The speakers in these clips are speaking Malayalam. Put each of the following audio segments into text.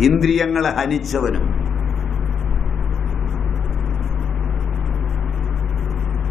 ഇന്ദ്രിയങ്ങളെ ഹനിച്ചവനും.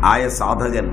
ആയ സാധകൻ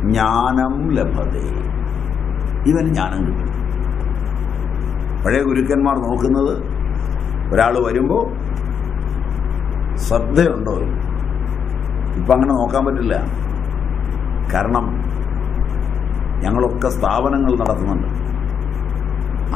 ജ്ഞാനം ലഭതേ. ഇവന് ജ്ഞാനം കിട്ടും. പഴയ ഗുരുക്കന്മാർ നോക്കുന്നത് ഒരാൾ വരുമ്പോൾ ശ്രദ്ധയുണ്ടോ? ഇപ്പം അങ്ങനെ നോക്കാൻ പറ്റില്ല. കാരണം ഞങ്ങളൊക്കെ സ്ഥാപനങ്ങൾ നടത്തുന്നുണ്ട്.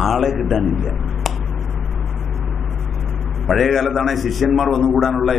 ആളെ കിട്ടാനില്ല. പഴയ കാലത്താണ് ശിഷ്യന്മാർ വന്നുകൂടാനുള്ള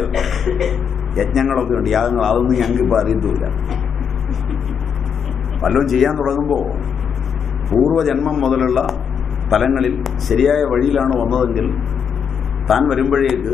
യജ്ഞങ്ങളൊക്കെ ഉണ്ട്. യാഗങ്ങൾ അതൊന്നും ഞങ്ങൾക്ക് ഇപ്പോൾ അറിയത്തുമില്ല. വല്ലതും ചെയ്യാൻ തുടങ്ങുമ്പോൾ പൂർവജന്മം മുതലുള്ള തലങ്ങളിൽ ശരിയായ വഴിയിലാണ് വന്നതെങ്കിൽ താൻ വരുമ്പോഴേക്ക്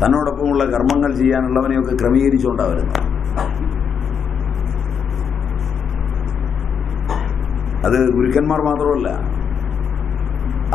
തന്നോടൊപ്പമുള്ള കർമ്മങ്ങൾ ചെയ്യാനുള്ളവനെയൊക്കെ ക്രമീകരിച്ചുകൊണ്ടാണ് വരുന്നത്. അത് ഗുരുക്കന്മാർ മാത്രമല്ല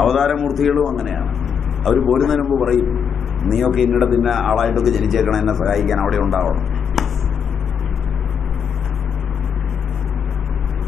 അവതാരമൂർത്തികളും അങ്ങനെയാണ്. അവർ പോരുന്നതിന് മുമ്പ് പറയും നീയൊക്കെ ഇന്നിടത്ത് ഇന്ന ആളായിട്ടൊക്കെ ജനിച്ചേക്കണം എന്നെ സഹായിക്കാൻ അവിടെ ഉണ്ടാവണം.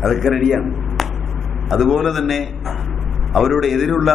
അതൊക്കെ റെഡിയാണ്. അതുപോലെ തന്നെ അവരുടെ എതിരുള്ള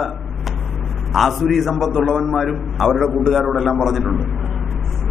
ആസുരി സമ്പത്തുള്ളവന്മാരും അവരുടെ കൂട്ടുകാരോടെല്ലാം പറഞ്ഞിട്ടുണ്ട്.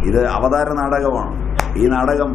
ഇത് അവതാര നാടകമാണ്. ഈ നാടകം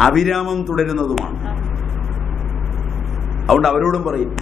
അവിരാമം തുടരുന്നതുമാണ്. അതുകൊണ്ട് അവരോടും പറയും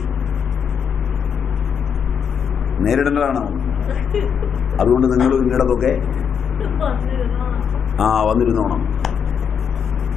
നേരിടേണ്ടതാണ് അതുകൊണ്ട് നിങ്ങൾ ഇന്നിടത്തൊക്കെ ആ വന്നിരുന്നോണം.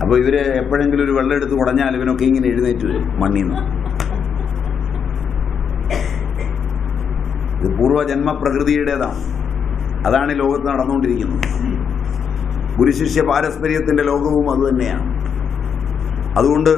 അപ്പോൾ ഇവർ എപ്പോഴെങ്കിലും ഒരു വെള്ളം എടുത്ത് കുടഞ്ഞാൽ ഇവനൊക്കെ ഇങ്ങനെ എഴുന്നേറ്റ് വരും മണ്ണിൽ നിന്ന് ഇത് പൂർവജന്മ പ്രകൃതിയുടേതാണ് അതാണ് ലോകത്ത് നടന്നുകൊണ്ടിരിക്കുന്നത്. ഗുരുശിഷ്യ പാരസ്പര്യത്തിന്റെ ലോകവും അതുതന്നെയാണ് അതുകൊണ്ട്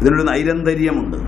ഇതിനൊരു നൈരന്തര്യമുണ്ട്.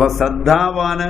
അപ്പൊ ശ്രദ്ധാവാന്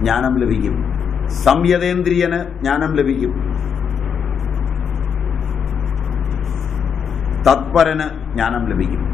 ജ്ഞാനം ലഭിക്കും. സംയതേന്ദ്രിയന് ജ്ഞാനം ലഭിക്കും. തത്പരന് ജ്ഞാനം ലഭിക്കും.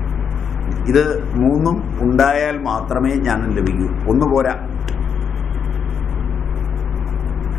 ഇത് മൂന്നും ഉണ്ടായാൽ മാത്രമേ ജ്ഞാനം ലഭിക്കൂ. ഒന്ന് പോരാ.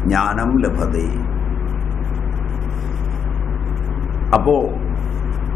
ജ്ഞാനം ലഭതേ. അപ്പോ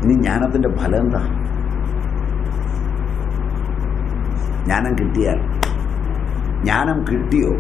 ഇനി ജ്ഞാനത്തിന്റെ ഫലം എന്താ? ജ്ഞാനം കിട്ടിയാൽ. ജ്ഞാനം കിട്ടിയോ?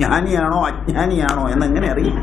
ജ്ഞാനിയാണോ അജ്ഞാനിയാണോ എന്നെങ്ങനെ അറിയാം?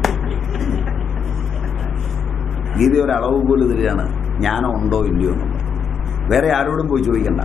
ഗീത ഒരളവ് പോലും തരികയാണ് ജ്ഞാനം ഉണ്ടോ ഇല്ലയോ എന്നുള്ളത്. വേറെ ആരോടും പോയി ചോദിക്കണ്ട.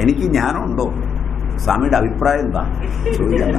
എനിക്ക് ജ്ഞാനം ഉണ്ടോ? സ്വാമിയുടെ അഭിപ്രായം എന്താ? ചോദിക്കണ്ട.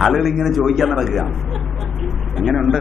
ആളുകൾ ഇങ്ങനെ ചോദിക്കാൻ നടക്കുക. എങ്ങനെയുണ്ട്?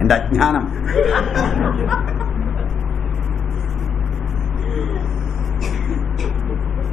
എന്റെ അജ്ഞാനം.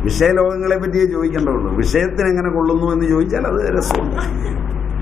വിഷയലോകങ്ങളെ പറ്റിയേ ചോദിക്കേണ്ടതുള്ളൂ വിഷയത്തിന് എങ്ങനെ കൊള്ളുന്നു എന്ന് ചോദിച്ചാൽ അത് രസമുണ്ട്.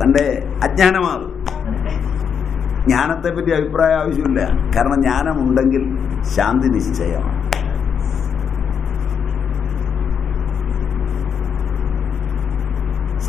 തന്റെ അജ്ഞാനമാണ് ജ്ഞാനത്തെ പറ്റി അഭിപ്രായം ആവശ്യമില്ല. കാരണം ജ്ഞാനമുണ്ടെങ്കിൽ ശാന്തി നിശ്ചയമാണ്.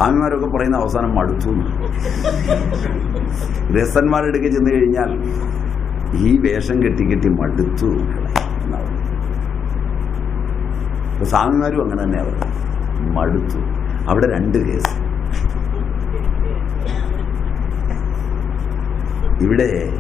സ്വാമിമാരൊക്കെ പറയുന്ന അവസാനം മടുത്തു. എന്ന്. രസന്മാരെടുക്കെ ചെന്ന് കഴിഞ്ഞാൽ ഈ വേഷം കെട്ടി കെട്ടി മടുത്തു. ഇപ്പൊ സ്വാമിമാരും അങ്ങനെ തന്നെ അവർ മടുത്തു. അവിടെ രണ്ട് കേസ്. ഇവിടെ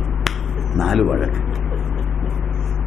നാല് വഴക്ക്.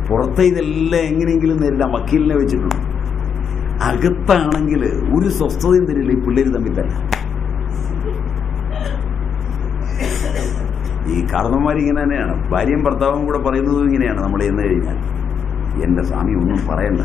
പുറത്തെ ഇതെല്ലാം എങ്ങനെയെങ്കിലും നേരിടാൻ വക്കീലിനെ വെച്ചിട്ടുണ്ട്. അകത്താണെങ്കിൽ ഒരു സ്വസ്ഥതയും തരില്ല ഈ പിള്ളേര് തമ്മിൽ തന്നെ. ഈ കാരണന്മാർ ഇങ്ങനെ തന്നെയാണ്. ഭാര്യയും ഭർത്താവും കൂടെ പറയുന്നതും ഇങ്ങനെയാണ് നമ്മൾ എന്ന് കഴിഞ്ഞാൽ എന്റെ സ്വാമി ഒന്നും പറയണ്ട.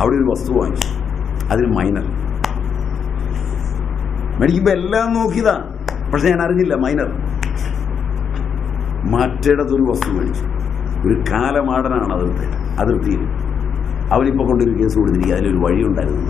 അവിടെ ഒരു വസ്തു വാങ്ങിച്ചു. അതിൽ മൈനർ. മേടിക്കുമ്പോൾ എല്ലാം നോക്കിയതാ. പക്ഷെ ഞാൻ അറിഞ്ഞില്ല മൈനർ. മറ്റേടത്തൊരു വസ്തു മേടിച്ചു. ഒരു കാലമാടനാണ് അതിർത്തി അതിർത്തിയിൽ അവനിപ്പോൾ കൊണ്ടൊരു കേസ് കൊടുത്തിരിക്കുക. അതിലൊരു വഴിയുണ്ടായിരുന്നു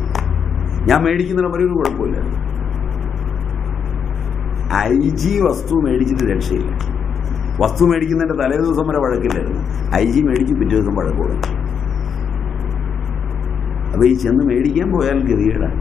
ഞാൻ മേടിക്കുന്നതിന് ഒരു കുഴപ്പമില്ല. ഐ ജി വസ്തു മേടിച്ചിട്ട് രക്ഷയില്ല. വസ്തു മേടിക്കുന്നതിന്റെ തലേ ദിവസം വരെ വഴക്കില്ലായിരുന്നു. ഐ ജി മേടിച്ച് പിറ്റേ ദിവസം വഴക്ക് കൊടുക്കും അപ്പോൾ ഈ ചെന്ന് മേടിക്കാൻ പോയാൽ ഗതികേടാണ്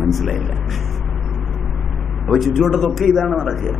മനസ്സിലായില്ല. അപ്പോൾ ചുറ്റുവട്ടത്തൊക്കെ ഇതാണ് നടക്കുക.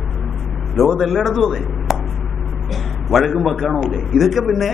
ലോകത്ത് എല്ലായിടത്തും അതെ. വഴക്കും വെക്കാണോ ഒക്കെ. ഇതൊക്കെ പിന്നെ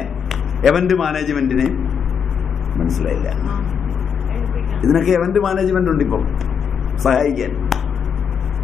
എവന്റ് മാനേജ്മെന്റിനെ മനസ്സിലായില്ല. ഇതിനൊക്കെ ഇവന്റ് മാനേജ്മെന്റ് ഉണ്ട് ഇപ്പം സഹായിക്കാൻ.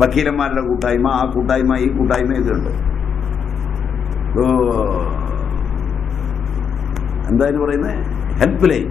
വക്കീലന്മാരുടെ കൂട്ടായ്മ ആ കൂട്ടായ്മ ഈ കൂട്ടായ്മ ഓ എന്തായാലും പറയുന്നത് ഹെൽപ്പ് ലൈൻ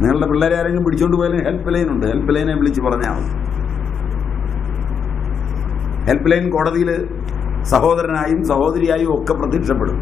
നിങ്ങളുടെ പിള്ളേരെ ആരെങ്കിലും പിടിച്ചോണ്ട് പോയാലും ഹെൽപ്പ് ലൈൻ ഉണ്ട്. ഹെൽപ്പ് ലൈനെ വിളിച്ച് പറഞ്ഞാൽ മതി. ഹെൽപ്പ് ലൈൻ കോടതിയിൽ സഹോദരനായും സഹോദരിയായും ഒക്കെ പ്രത്യക്ഷപ്പെടും.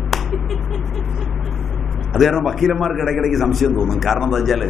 അത് കാരണം വക്കീലന്മാർക്ക് ഇടയ്ക്കിടയ്ക്ക് സംശയം തോന്നും. കാരണം എന്താ വെച്ചാൽ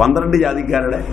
പന്ത്രണ്ട് ജാതിക്കാരുടെ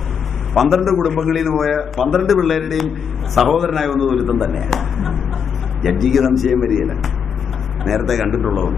പന്ത്രണ്ട് കുടുംബങ്ങളിൽ നിന്ന് പോയ പന്ത്രണ്ട് പിള്ളേരുടെയും സഹോദരനായ ഒന്ന് ദുരിതം തന്നെയാണ്. ജഡ്ജിക്ക് സംശയം വരികയില്ല. നേരത്തെ കണ്ടിട്ടുള്ളവൻ.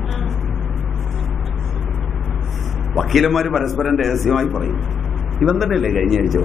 വക്കീലന്മാർ പരസ്പരം രഹസ്യമായി പറയും. ഇവൻ തന്നെയല്ലേ കഴിഞ്ഞ ആഴ്ച?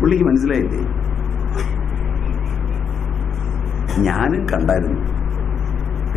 പുള്ളിക്ക് മനസ്സിലായില്ലേ? ഞാനും കണ്ടായിരുന്നു.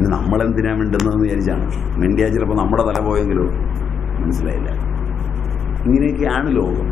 പിന്നെ നമ്മളെന്തിനാ മിണ്ടുന്നതെന്ന് വിചാരിച്ചാണ്. മിണ്ടിയാൽ ചിലപ്പോൾ നമ്മുടെ തല പോയെങ്കിലോ? മനസ്സിലായില്ല. ഇങ്ങനെയൊക്കെയാണ് ലോകം.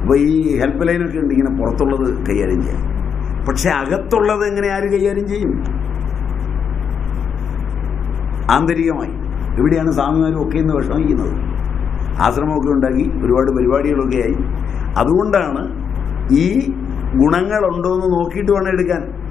അപ്പോൾ ഈ ഹെൽപ്പ് ലൈനൊക്കെ ഉണ്ട് ഇങ്ങനെ പുറത്തുള്ളത് കൈകാര്യം ചെയ്യാം പക്ഷെ അകത്തുള്ളത് എങ്ങനെ ആര് കൈകാര്യം ചെയ്യും? ആന്തരികമായി. എവിടെയാണ് സ്വാമിമാരും ഒക്കെ ഇന്ന് വിഷമിക്കുന്നത്. ആശ്രമമൊക്കെ ഉണ്ടാക്കി ഒരുപാട് പരിപാടികളൊക്കെ ആയി. അതുകൊണ്ടാണ് ഈ ഗുണങ്ങളുണ്ടോ എന്ന് നോക്കിയിട്ട് വേണം എടുക്കാൻ.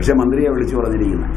പക്ഷെ മന്ത്രിയെ വിളിച്ചു പറഞ്ഞിരിക്കുന്നത്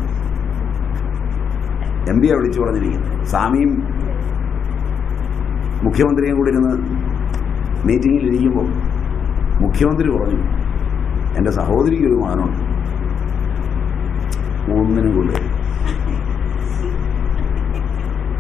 എം പിയെ വിളിച്ചു പറഞ്ഞിരിക്കുന്നത് സ്വാമിയും മുഖ്യമന്ത്രിയും കൂടി ഇരുന്ന് മീറ്റിങ്ങിൽ ഇരിക്കുമ്പോൾ മുഖ്യമന്ത്രി പറഞ്ഞു എന്റെ സഹോദരിക്ക് ഒരു മകനുണ്ട്. ഒന്നിനും കൂടെ.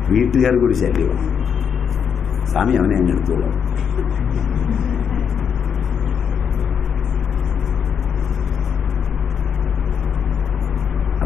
വീട്ടുകാർക്കൊരു ശല്യമാണ്. സ്വാമി അവനെ അങ്ങ് എടുത്തോളാം.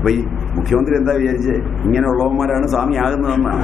അപ്പൊ ഈ മുഖ്യമന്ത്രി എന്താ വിചാരിച്ച്? ഇങ്ങനെയുള്ളവന്മാരാണ് സ്വാമി ആകുന്നതെന്നാണ്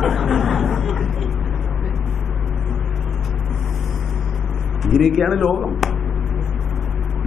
ഇങ്ങനെയൊക്കെയാണ് ലോകം.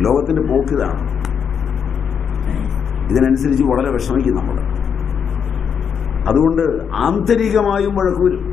ലോകത്തിന്റെ പോക്കിതാണ് ഇതിനനുസരിച്ച് വളരെ വിഷമിക്കും നമ്മൾ അതുകൊണ്ട് ആന്തരികമായും വഴക്ക് വരും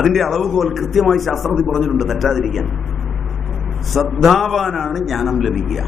അതിന്റെ അളവുകോൽ കൃത്യമായി ശാസ്ത്രത്തിൽ പറഞ്ഞിട്ടുണ്ട് തെറ്റാതിരിക്കാൻ. ശ്രദ്ധാവാനാണ് ജ്ഞാനം ലഭിക്കുക.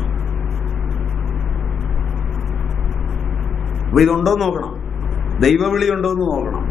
അപ്പൊ ഇതുണ്ടോ നോക്കണം. ദൈവവിളി ഉണ്ടോ എന്ന് നോക്കണം.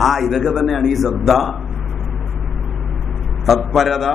ആ ഇതൊക്കെ തന്നെയാണ് ഈ ശ്രദ്ധ തത്പരത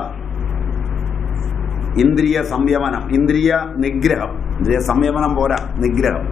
ഇന്ദ്രിയ സംയമനം ഇന്ദ്രിയ നിഗ്രഹം. ഇന്ദ്രിയ സംയമനം പോരാ നിഗ്രഹം.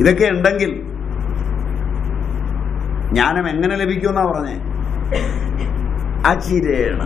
ഇതൊക്കെ ഉണ്ടെങ്കിൽ ജ്ഞാനം എങ്ങനെ ലഭിക്കുമെന്നാ പറഞ്ഞേ? അചിരേണ.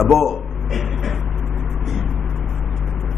അപ്പോ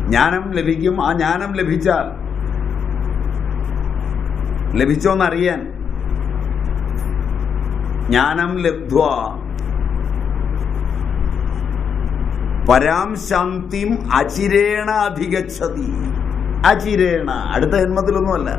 ജ്ഞാനം ലഭിക്കും ആ ജ്ഞാനം ലഭിച്ചാൽ ലഭിച്ചോന്നറിയാൻ ജ്ഞാനം ലബ്ധ്വ. പരാം ശാന്തിം അചിരേണ അധികച്ചതി അചിരേണ അടുത്ത ജന്മത്തിലൊന്നുമല്ല.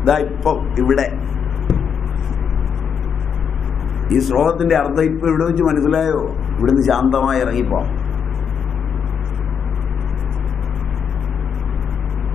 ഇതാ ഇപ്പം ഇവിടെ ഈ ശ്ലോകത്തിന്റെ അർത്ഥം ഇപ്പൊ ഇവിടെ വെച്ച് മനസ്സിലായോ? ഇവിടുന്ന് ശാന്തമായി ഇറങ്ങിപ്പോ.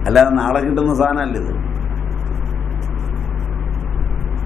അല്ലാതെ നാളെ കിട്ടുന്ന സാധനമല്ല ഇത്.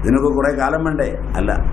ഇതിനൊക്കെ കുറെ കാലം വേണ്ടേ? അല്ല.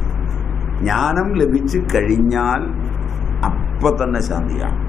ജ്ഞാനം ലഭിച്ചു കഴിഞ്ഞാൽ അപ്പൊ തന്നെ ശാന്തിയാണ്.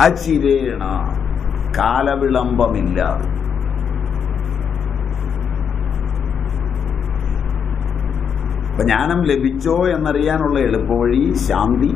അചിരേണ കാലവിളംബമില്ലാതെ. അപ്പൊ ജ്ഞാനം ലഭിച്ചോ എന്നറിയാനുള്ള എളുപ്പവഴി ശാന്തി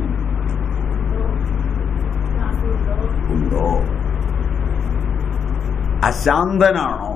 ഉണ്ടോ? അശാന്തനാണോ?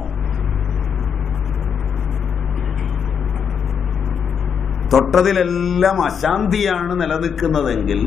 തൊട്ടതിലെല്ലാം അശാന്തിയാണ് നിലനിൽക്കുന്നതെങ്കിൽ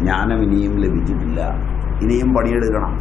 ജ്ഞാനം ഇനിയും ലഭിച്ചിട്ടില്ല. ഇനിയും പണിയെടുക്കണം.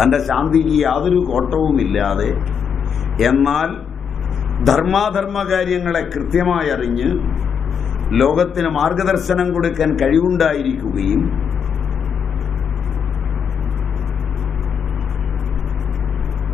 തന്റെ ശാന്തിക്ക് യാതൊരു കോട്ടവുമില്ലാതെ എന്നാൽ ധർമാധർമ്മ കാര്യങ്ങളെ കൃത്യമായി അറിഞ്ഞ് ലോകത്തിന് മാർഗദർശനം കൊടുക്കാൻ കഴിവുണ്ടായിരിക്കുകയും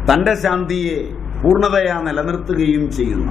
തന്റെ ശാന്തിയെ പൂർണതയാ നിലനിർത്തുകയും ചെയ്യുന്ന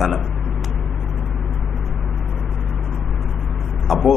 തലം. അപ്പോ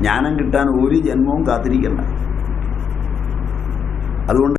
ജ്ഞാനം കിട്ടാൻ ഒരു ജന്മവും കാത്തിരിക്കണ്ട. അതുകൊണ്ട്